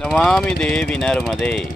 नमामि देवी नर्मदे।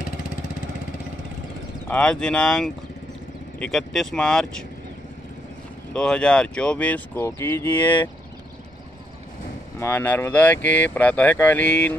आज दिनांक 31 मार्च 2024 को कीजिए। माँ नर्मदा के प्रातःकालीन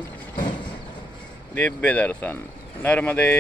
दिव्य दर्शन। नर्मदे,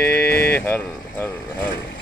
हर हर हर।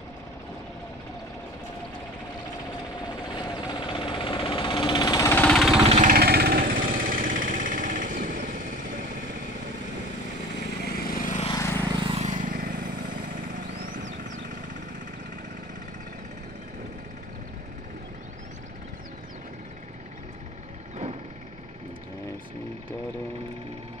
considering